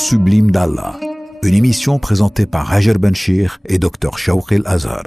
sublime d'Allah. Une émission présentée par Hajar Benchir et Dr Shawqil Azhar.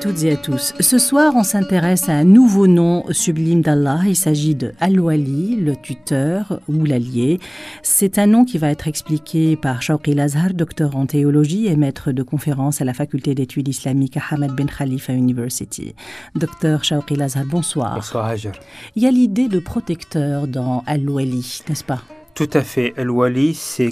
Toutes et à tous. Ce soir, on s'intéresse à un nouveau nom sublime d'Allah. Il s'agit de Al-Wali, le tuteur ou l'allié. C'est un nom qui va être expliqué par Shawqi Lazhar, docteur en théologie et maître de conférence à la faculté d'études islamiques à Hamad bin Khalifa University. Docteur Shawqi Lazhar, bonsoir. Bonsoir Hajar. Il y a l'idée de protecteur dans Al-Wali, n'est-ce pas? Tout à fait. Al-Wali, c'est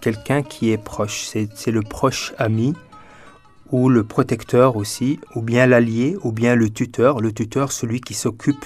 quelqu'un qui est proche. C'est le proche ami ou le protecteur aussi, ou bien l'allié, ou bien le tuteur. Le tuteur, celui qui s'occupe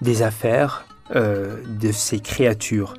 des affaires euh, de ces créatures.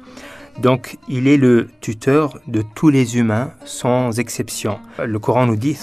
Donc, il est le tuteur de tous les humains, sans exception. Le Coran nous dit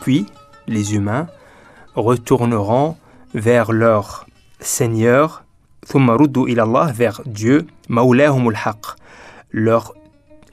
Puis, les humains retourneront vers leur Seigneur, vers Dieu, leur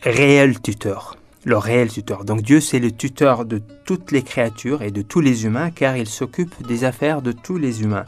réel tuteur leur réel tuteur. Donc Dieu, c'est le tuteur de toutes les créatures et de tous les humains, car il s'occupe des affaires de tous les humains.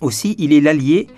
Aussi, il est l'allié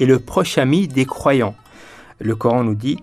et le proche ami des croyants. Le Coran nous dit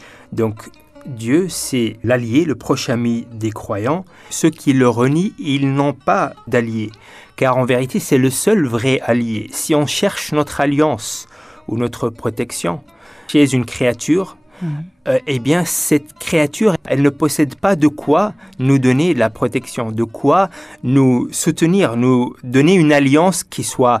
Donc, Dieu, c'est l'allié, le proche ami des croyants. Ceux qui le renient, ils n'ont pas d'allié. Car en vérité, c'est le seul vrai allié. Si on cherche notre alliance ou notre protection chez une créature, mhm. euh, eh bien, cette créature, elle ne possède pas de quoi nous donner la protection, de quoi nous soutenir, nous donner une alliance qui soit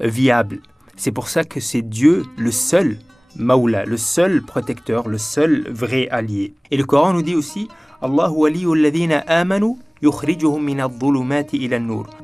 viable. C'est pour ça que c'est Dieu le seul Maoula, le seul protecteur, le seul vrai allié. Et le Coran nous dit aussi amanu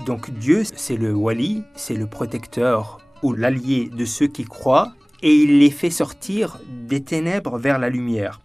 donc Dieu, c'est le wali, c'est le protecteur ou l'allié de ceux qui croient, et il les fait sortir des ténèbres vers la lumière.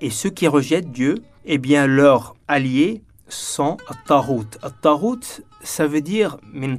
Et ceux qui rejettent Dieu, eh bien leur allié sont At-Tarut. At-Tarut, ça veut dire min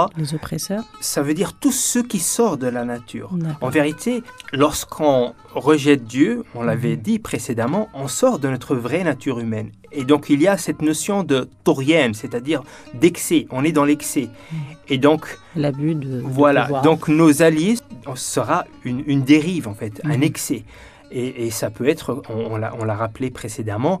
les oppresseurs. Ça veut dire tous ceux qui sortent de la nature. En vérité, lorsqu'on rejette Dieu, on l'avait mhm. dit précédemment, on sort de notre vraie nature humaine. Et donc il y a cette notion de toriem, c'est-à-dire d'excès. On est dans l'excès. Mhm. Et donc l'abus de voilà. donc nos alliés, on sera une, une dérive en fait, un mhm. excès. Et, ça peut être, on, on l'a rappelé précédemment,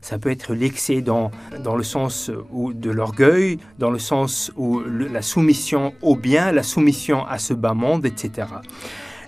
ça peut être l'excès dans, dans le sens où de l'orgueil, dans le sens où la soumission au bien, la soumission à ce bas monde, etc.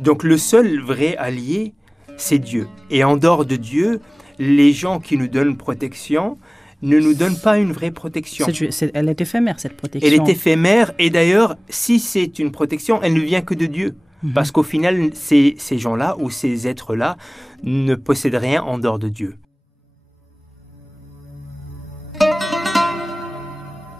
Donc le seul vrai allié, c'est Dieu. Et en dehors de Dieu, les gens qui nous donnent protection ne nous donnent pas une vraie protection. elle est éphémère, cette protection. Elle est éphémère, et d'ailleurs, si c'est une protection, elle ne vient que de Dieu. Mhm. Parce qu'au final, ces, ces gens-là ou ces êtres-là ne possèdent rien en dehors de Dieu.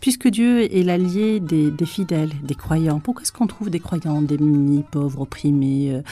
Puisque Dieu est l'allié des, fidèles, des croyants, pourquoi est-ce qu'on trouve des croyants démunis, pauvres, opprimés, euh,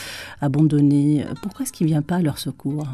abandonnés? Pourquoi est-ce qu'il ne vient pas à leur secours?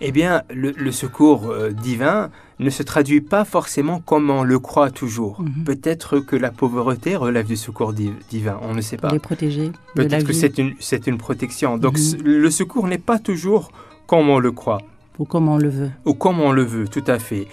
Eh bien, le, secours euh, divin ne se traduit pas forcément comme on le croit toujours. Mhm. Peut-être que la pauvreté relève du secours divin, on ne sait pas. Les protéger. Peut-être que c'est une, une, protection. Donc mhm. le secours n'est pas toujours comme on le croit. Ou comme on le veut. Ou comme on le veut, tout à fait.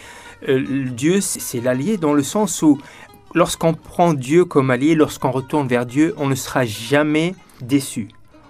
Euh, Dieu, c'est l'allié dans le sens où lorsqu'on prend Dieu comme allié, lorsqu'on retourne vers Dieu, on ne sera jamais déçu.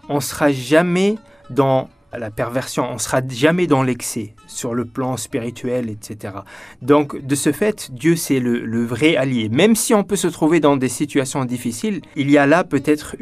On ne sera jamais dans la perversion, on ne sera jamais dans l'excès sur le plan spirituel, etc. Donc, de ce fait, Dieu, c'est le, vrai allié. Même si on peut se trouver dans des situations difficiles, il y a là peut-être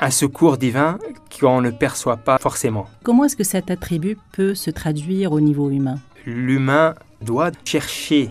un secours divin qu'on ne perçoit pas forcément. Comment est-ce que cet attribut peut se traduire au niveau humain? L'humain doit chercher,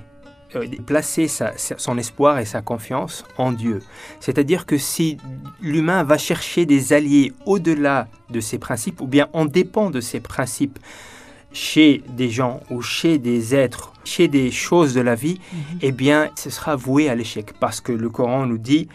euh, placer son espoir et sa confiance en Dieu. C'est-à-dire que si l'humain va chercher des alliés au-delà de ses principes, ou bien en dépend de ses principes, chez des gens ou chez des êtres, chez des choses de la vie, mhm. eh bien, ce sera voué à l'échec. Parce que le Coran nous dit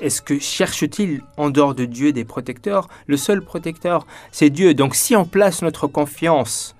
est-ce que cherche-t-il en dehors de Dieu des protecteurs? Le seul protecteur, c'est Dieu. Donc si on place notre confiance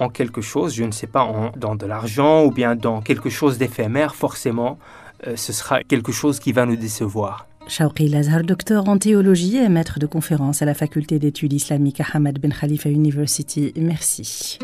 en quelque chose, je ne sais pas, dans de l'argent ou bien dans quelque chose d'éphémère, forcément, euh, ce sera quelque chose qui va nous décevoir. Shawqi Lazar, docteur en théologie et maître de conférence à la faculté d'études islamiques à Hamad Ben Khalifa University. Merci.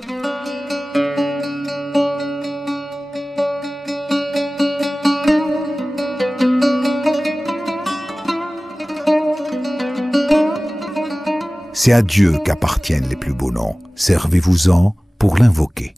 C'est à Dieu qu'appartiennent les plus beaux noms. Servez-vous-en pour l'invoquer.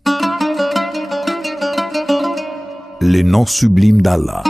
Les noms sublimes d'Allah.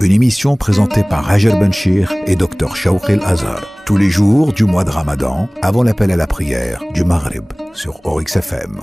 Une émission présentée par Rajer Benchir et Dr Shawqil Azhar. Tous les jours du mois de Ramadan, avant l'appel à la prière du Maghrib sur Orix FM.